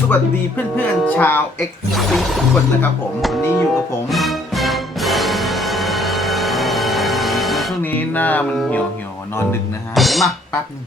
สวัสดีเพื่อนๆชาว X ทุกคนนะครับผมวันนี้อยู่กับผมช่วงนี้หน้ามันเหี่ยวเหี่ยวๆนอนดึกนะฮะมาแป๊บนึง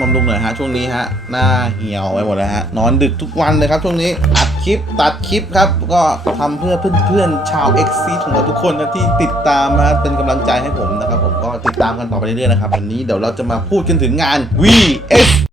บำรุงหน่อยฮะช่วงนี้ฮะหน้าเหี่ยวไปหมดแล้วฮะนอนดึกทุกวันเลยครับช่วงนี้อัดคลิปตัดคลิปครับ ก็ทำเพื่อเพื่อนๆชาว X ของเราทุกคนนะที่ติดตามมาเป็นกำลังใจให้ผมนะครับผมก็ติดตามกันต่อไปเรื่อยๆนะครับวันนี้เดี๋ยวเราจะมาพูดกันถึงงาน VS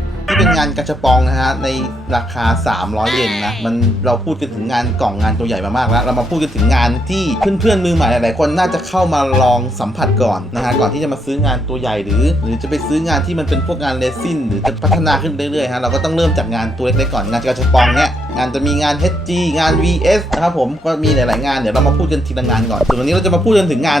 กระชบปองนะฮะในราคา 300 เยนนะมันเราพูดกันถึงงานกล่องงานตัวใหญ่มามากแล้ว เรามาพูดกันถึงงานที่เพื่อนๆมือใหม่หลายๆคนน่าจะเข้ามาลองสัมผัสก่อนนะฮะก่อนที่จะมาซื้องานตัวใหญ่หรือ หรือจะไปซื้องานที่มันเป็นพวกงานเรซินหรือจะพัฒนาขึ้นเรื่อยๆฮะเราก็ต้องเริ่มจากงานตัวเล็กๆก่อนงานกระชบปองเนี้ย งานจะมีงาน HG งาน VS นะครับผมก็มีหลาย ๆ งานเดี๋ยวเรามาพูดกันทีละงานก่อนส่วนวันนี้เราจะมาพูดกันถึงงาน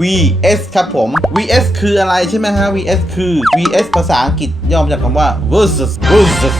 VS ครับผม VS คืออะไรใช่ไหมฮะ VS คือ VS ภาษาอังกฤษย่อมาจากคำว่า versus versus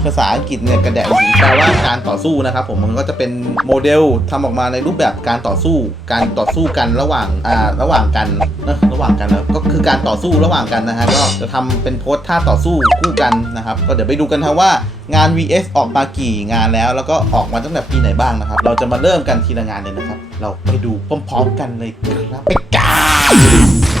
ภาษาอังกฤษเนี่ยกระแดะสีแปลว่าการต่อสู้นะครับผมมันก็จะเป็นโมเดลทำออกมาในรูปแบบการต่อสู้ การต่อสู้กันระหว่างอ่าระหว่างกันเอ้อระหว่างกันแล้วก็คือการต่อสู้ระหว่างกันนะฮะก็จะทำเป็นโพสท่าต่อสู้คู่กันนะครับก็เดี๋ยวไปดูกันนะว่างาน VS ออกมากี่งานแล้ว แล้วก็ออกมาตั้งแต่ปีไหนบ้างนะครับ เราจะมาเริ่มกันทีละงานเลยนะครับ เราไปดูพร้อมๆกันเลยครับไปกัน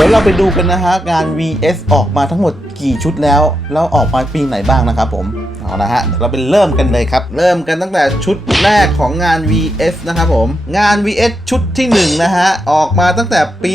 ดี๋ยวเราไปดูกันนะฮะงาน VS ออกมาทั้งหมดกี่ชุดแล้ว แล้วออกมาปีไหนบ้างนะครับผมเอาละฮะเดี๋ยวเราไปเริ่มกันเลยครับ เริ่มกันตั้งแต่ชุดแรกของงาน VS นะครับผมงาน VS ชุดที่1นะฮะออกมาตั้งแต่ปี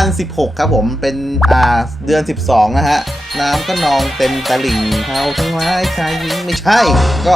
2016 ครับผมเป็นอ่าเดือน 12 นะฮะน้ำก็นองเต็มตลิ่งเท้าทั้งร้ายชายหญิงไม่ใช่ ก็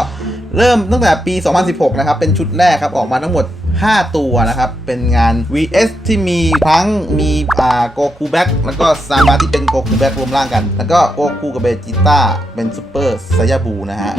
เริ่มตั้งแต่ปี 2016 นะครับเป็นชุดแรกครับออกมาทั้งหมด 5 ตัวนะครับ เป็นงาน VS ที่มีทั้งมีอ่าโกคูแบ็กแล้วก็ซามาที่เป็นโกคูแบ็กรวมร่างกัน แล้วก็โกคูกับเบจิต้าเป็นซูเปอร์ไซยาบูนะฮะ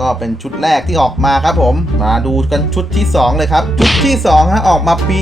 ก็เป็นชุดแรกที่ออกมาครับผม มาดูกันชุดที่ 2 เลยครับ ชุดที่2ฮะออกมาปี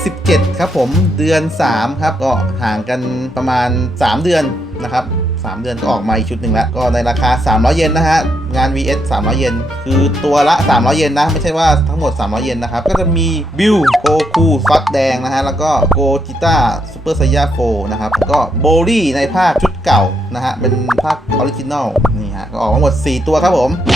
2017 ครับผมเดือน 3 ครับ ก็ห่างกันประมาณ 3 เดือนนะครับ 3 เดือนก็ออกมาอีกชุดหนึ่งแล้วก็ในราคา 300 เยนนะฮะงาน VS 300 เยนคือตัวละ 300 เยนนะ ไม่ใช่ว่าทั้งหมด 300 เยนนะครับ ก็จะมีบิลโกคูฟัดแดงนะฮะ แล้วก็โกจิต้าซูเปอร์ไซยาโฟนะครับ ก็โบลี่ในภาคชุดเก่านะฮะ เป็นภาคออริจินอลนี่ฮะ ก็ออกมาหมด 4 ตัวครับผมน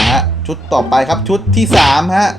ะฮะชุดต่อไปครับชุดที่ 3 ฮะ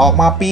ออกมาปี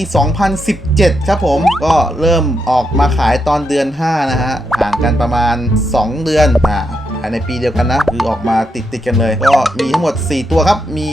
2017 ครับผม ก็เริ่มออกมาขายตอนเดือน 5 นะฮะ ห่างกันประมาณ 2 เดือนอ่า ภายในปีเดียวกันนะ คือออกมาติดติดกันเลย ก็มีทั้งหมด 4 ตัวครับ มี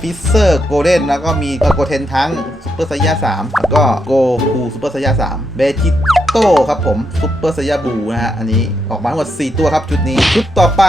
ฟิเซอร์โกลเด้นแล้วก็มีโกเทนทั้งซูเปอร์ไซยา3แล้วก็โกคูซูเปอร์ไซยา3เบจิ โต้ครับผมซูเปอร์ไซยาบูนะฮะอันนี้ออกมาทั้งหมด 4 ตัวครับชุดนี้ชุดต่อไป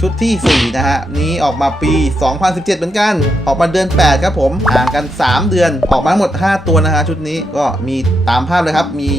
ชุดที่ 4 นะฮะนี้ออกมาปี 2017 เหมือนกัน ออกมาเดือน 8 ครับผมห่างกัน 3 เดือนออกมาทั้งหมด 5 ตัวนะฮะชุดนี้ก็มีตามภาพเลยครับมี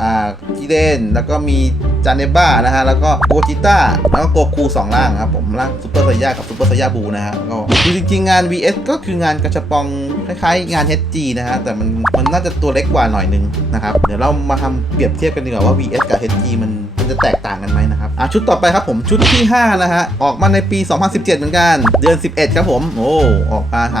อ่ากิเดนแล้วก็มีจานเนบ้านะฮะแล้วก็โกจิต้าแล้วก็โกคูสองร่างครับผมร่างซูเปอร์ไซยากับซูเปอร์ไซยาบูนะฮะก็คือจริงๆงาน VS ก็คืองานกระชับปองคล้ายๆงาน HG นะฮะแต่มันมันน่าจะตัวเล็กกว่าหน่อยนึงนะครับเดี๋ยวเรามาทำเปรียบเทียบกันดีกว่าว่า VS กับ HG มันมันจะแตกต่างกันไหมนะครับอะชุดต่อไปครับผมชุดที่ 5 นะฮะ ออกมาในปี 2017 เหมือนกัน เดือน 11 ครับผม โอ้ ออกมาห่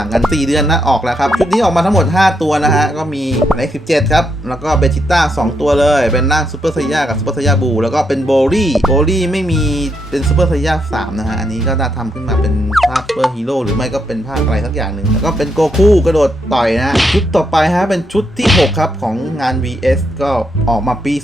างกัน 4 เดือนนะออกแล้วครับ ชุดนี้ออกมาทั้งหมด 5 ตัวนะฮะ ก็มีใน 17 ครับ แล้วก็เบจิต้า 2 ตัวเลย เป็นร่างซูเปอร์ไซยากับซูเปอร์ไซยาบู แล้วก็เป็นโบลี่โบลี่ไม่มีเป็นซูเปอร์ไซยา3นะฮะ อันนี้ก็น่าทำขึ้นมาเป็นภาคซูเปอร์ฮีโร่หรือไม่ก็เป็นภาคอะไรสักอย่างหนึ่งแล้วก็เป็นโกคูกระโดดต่อยนะฮะชุดต่อไปฮะเป็นชุดที่ 6 ครับของงาน VS ก็ออกมามาปี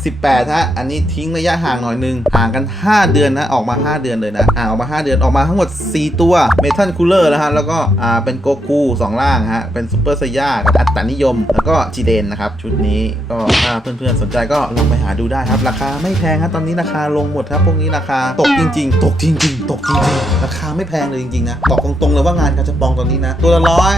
2018 ฮะ อันนี้ทิ้งระยะห่างหน่อยนึง ห่างกัน 5 เดือนนะ ออกมา 5 เดือนเลยนะ ห่างออกมา 5 เดือน ออกมาทั้งหมด 4 ตัว เมทัลคูลเลอร์นะฮะ แล้วก็ อ่า เป็นโกคู2ล่างฮะ เป็นซูเปอร์ไซย่ากับอัตตานิยม แล้วก็จีเดนนะครับ ชุดนี้ ก็ ถ้าเพื่อนๆ สนใจก็ลองไปหาดูได้ครับ ราคาไม่แพงครับ ตอนนี้ราคาลงหมดครับ พวกนี้ราคาตกจริง ๆ ตกจริง ๆ ตกจริง ๆ ราคาไม่แพงเลยจริงๆนะ บอกตรงๆเลยว่างานการจะปองตอนนี้นะ ตัวละร้อย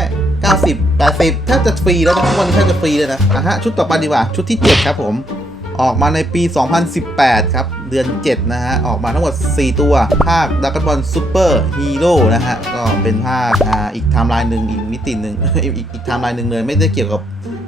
90 80แทบจะฟรีแล้วนะทุกวันนี้แทบจะฟรีเลยนะอะฮะชุดต่อไปดีกว่าชุดที่ 7 ครับผม ออกมาในปี 2018 ครับ เดือน 7 นะฮะ ออกมาทั้งหมด 4 ตัว ภาคดักกบอลซูเปอร์ฮีโร่นะฮะ ก็เป็นภาคอ่าอีกไทม์ไลน์หนึ่งอีกมิติหนึ่งอีกอีกไทม์ไลน์หนึ่งเลยไม่ได้เกี่ยวกับ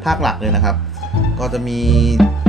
ภาคหลักเลยนะครับ ก็จะมี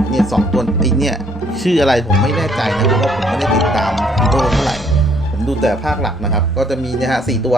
เนี่ยสองตัวไอเนี่ยชื่ออะไรผมไม่แน่ใจนะเพราะว่าผมไม่ได้ติดตามฮีโร่เท่าไหร่ผมดูแต่ภาคหลักนะครับ ก็จะมีนี่ยฮะสี่ตัว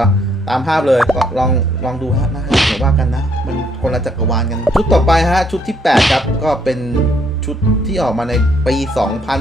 ตามภาพเลยก็ลองลองดูฮะนะฮะเดี๋ยวว่ากันนะ มันคนละจักรวาลกัน ชุดต่อไปฮะ ชุดที่ 8 ครับ ก็เป็นชุดที่ออกมาในปี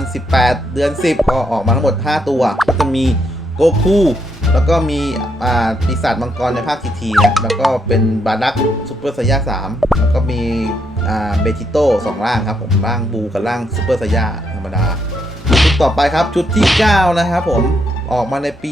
2018 เดือน 10 ก็ออกมาทั้งหมด 5 ตัว ก็จะมีโกคูแล้วก็มีอ่าปีศาจมังกรในภาคทีทีนะ แล้วก็เป็นบาดักซูเปอร์ไซย่า3แล้วก็มีอ่าเบจิโต้สองร่างครับผมร่างบูกับร่างซูเปอร์ไซย่าธรรมดา ชุดต่อไปครับชุดที่ 9 นะครับผม ออกมาในปี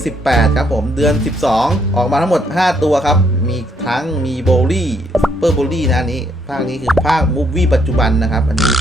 2018 ครับผมเดือน 12 ออกมาทั้งหมด 5 ตัวครับ มีทั้งมีโบลี่ซูเปอร์โบลี่นะอันนี้ ภาคนี้คือภาคมูฟวี่ปัจจุบันนะครับ อันนี้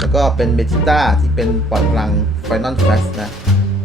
แล้วก็เป็นเบจิต้าที่เป็นปล่อยพลังไฟนอลแฟลชนะ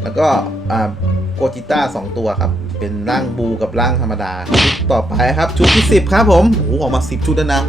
แล้วก็อ่าโกจิต้า2ตัวครับ เป็นร่างบูกับร่างธรรมดา ชุดต่อไปครับ ชุดที่ 10 ครับผมโอ้โหออกมา 10 ชุดแล้วนะ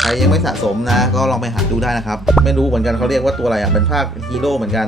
ใครยังไม่สะสมนะ ก็ลองไปหาดูได้นะครับ ไม่รู้เหมือนกันเขาเรียกว่าตัวอะไรอะเป็นภาคฮีโร่เหมือนกัน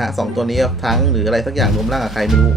ฮะสองตัวนี้ทั้งหรืออะไรสักอย่างรวมร่างกับใครไม่รู้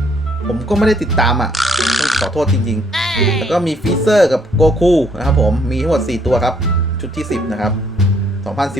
ผมก็ไม่ได้ติดตามอะต้องขอโทษจริง ๆ แล้วก็มีฟีเซอร์กับโกคูนะครับผมมีทั้งหมด 4 ตัวครับ ชุดที่ 10 นะครับ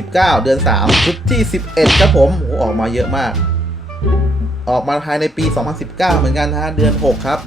2019 เดือน 3 ชุดที่ 11 ครับผมโอ้ออกมาเยอะมาก ออกมาภายในปี 2019 เหมือนกันนะฮะเดือน 6 ครับ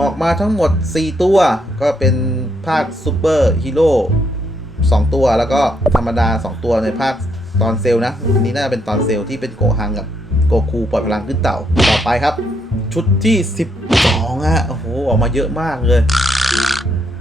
ออกมาทั้งหมด 4 ตัว ก็เป็นภาคซูเปอร์ฮีโร่2ตัวแล้วก็ธรรมดา 2 ตัวในภาคตอนเซลนะนนี้น่าจะเป็นตอนเซลที่เป็นโกฮังกับ โกคูปล่อยพลังขึ้นเต่า ต่อไปครับ ชุดที่ 12ฮะโอ้โหออกมาเยอะมากเลย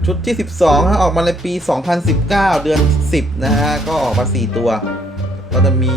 ชุดที่ 12ฮะออกมาในปี 2019 เดือน 10 นะฮะ ก็ออกมา 4 ตัว ก็จะมี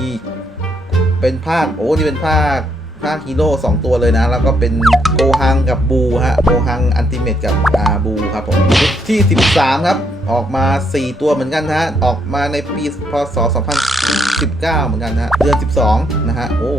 เป็นภาคโอ้นี่เป็นภาคภาคฮีโร่สองตัวเลยนะ แล้วก็เป็นโกฮังกับบูฮะโกฮังอันติเมตกับอาบูครับผมชุดที่ 13 ครับ ออกมา 4 ตัวเหมือนกันฮะ ออกมาในปีพศ 2019 เหมือนกันฮะ เดือน 12 นะฮะ โอ้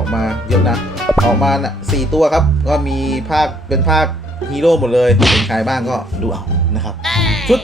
ออกมาเยอะนะ ออกมาน่ะ4ตัวครับ ก็มีภาคเป็นภาคฮีโร่หมดเลย เป็นใครบ้างก็ดูเอานะครับ ชุด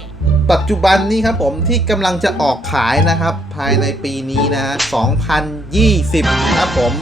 ปัจจุบันนี้ครับผมที่กำลังจะออกขายนะครับ ภายในปีนี้นะฮะ2020 ครับผม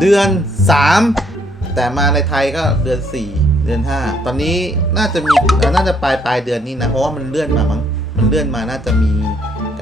เดือน 3 แต่มาในไทยก็เดือน 4 เดือน 5 ตอนนี้น่าจะมีน่าจะปลายปลายเดือนนี้นะ เพราะว่ามันเลื่อนมามั้งมันเลื่อนมาน่าจะมี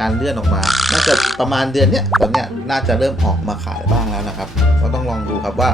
การเลื่อนออกมา น่าจะประมาณเดือนเนี้ยตอนเนี้ยน่าจะเริ่มออกมาขายบ้างแล้วนะครับ ก็ต้องลองดูครับว่า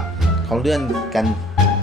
เขาเลื่อนกัน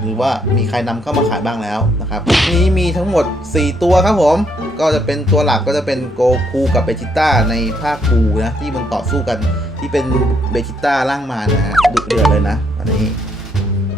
หรือว่ามีใครนำเข้ามาขายบ้างแล้วนะครับนี้มีทั้งหมด 4 ตัวครับผม ก็จะเป็นตัวหลักก็จะเป็นโกคูกับเบจิต้าในภาคบูนะที่มันต่อสู้กันที่เป็นเบจิต้าร่างมานะฮะดุเดือดเลยนะอันนี้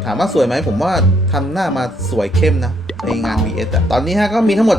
ถามว่าสวยไหมผมว่าทำหน้ามาสวยเข้มนะในงาน VS อะตอนนี้ฮะก็มีทั้งหมด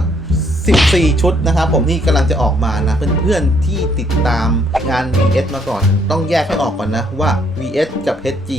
14 ชุดนะครับ ผมที่กำลังจะออกมานะเพื่อนๆที่ติดตามงาน VS มาก่อน ต้องแยกให้ออกก่อนนะว่า VS กับ HG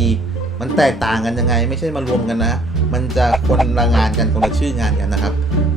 มันแตกต่างกันยังไง ไม่ใช่มารวมกันนะ มันจะคนละงานกันคนละชื่องานกันนะครับ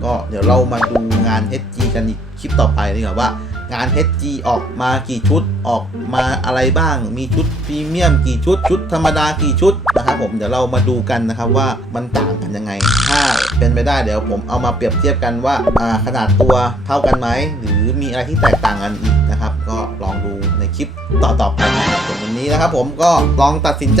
ก็เดี๋ยวเรามาดูงาน HG กันอีกคลิปต่อไปดีกว่าว่างาน HG ออกมากี่ชุดออกมาอะไรบ้าง มีชุดพรีเมียมกี่ชุดชุดธรรมดากี่ชุดนะครับผมเดี๋ยวเรามาดูกันนะครับว่ามันต่างกันยังไงถ้า เป็นไปได้เดี๋ยวผมเอามาเปรียบเทียบกันว่าาขนาดตัวเท่ากันไหมหรือมีอะไรที่แตกต่างกันอีกนะครับ ก็ลองดูในคลิปต่อๆไปนะครับส่วนวันนี้นะครับ ผมก็ลองตัดสินใจ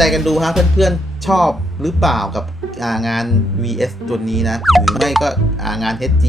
กันดูฮะเพื่อนๆชอบหรือเปล่ากับางาน VS ตัวนี้นะหรือไม่ก็างาน HG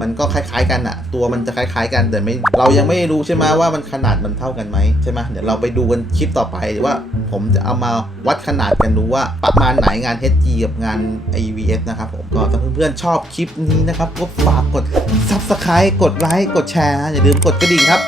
มันก็คล้าย ๆ กันอะตัวมันจะคล้าย ๆ กันแต่ไม่เรายังไม่รู้ใช่ไหมว่ามันขนาดมันเท่ากันไหมใช่ไหมเดี๋ยวเราไปดูกันคลิปต่อไปว่า ผมจะเอามาวัดขนาดกันดูว่าประมาณไหนงาน HG กับงาน AVS นะครับผมก็ถ้าเพื่อนๆชอบคลิปนี้นะครับก็ฝากกด Subscribe กดไลค์กดแชร์นะอย่าลืมกดกระดิ่งครับ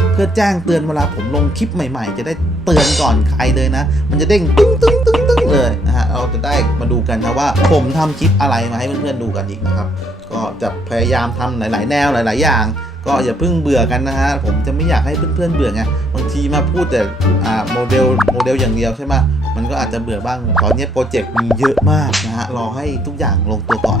เพื่อแจ้งเตือนเวลาผมลงคลิปใหม่ ๆ จะได้เตือนก่อนใครเลยนะ มันจะเด้งตึ้งตึ้งตึ้งตึ้งเลยนะฮะ เราจะได้มาดูกันนะว่า ผมทำคลิปอะไรมาให้เพื่อนๆดูกันอีกนะครับ ก็จะพยายามทำหลาย ๆ แนวหลาย ๆ อย่าง ก็อย่าเพิ่งเบื่อกันนะฮะผมจะไม่อยากให้เพื่อนๆเบื่อไงบางทีมาพูดแต่อ่าโมเดลโมเดลอย่างเดียวใช่ไหม มันก็อาจจะเบื่อบ้าง ตอนนี้โปรเจกต์มีเยอะมากนะฮะ รอให้ทุกอย่างลงตัวก่อน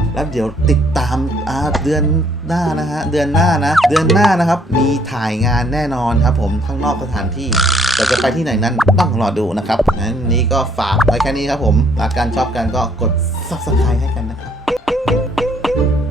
แล้วเดี๋ยวติดตามอ่าเดือนหน้านะฮะ เดือนหน้านะ เดือนหน้านะครับ มีถ่ายงานแน่นอนครับ ผมข้างนอกสถานที่แต่จะไปที่ไหนนั้นต้องรอดูนะครับงั้นนี้ก็ฝากไว้แค่นี้ครับผมรักกันชอบกันก็กด subscribe ให้กันนะครับ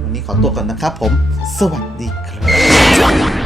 วันนี้ขอตัวก่อนนะครับผม สวัสดีครับ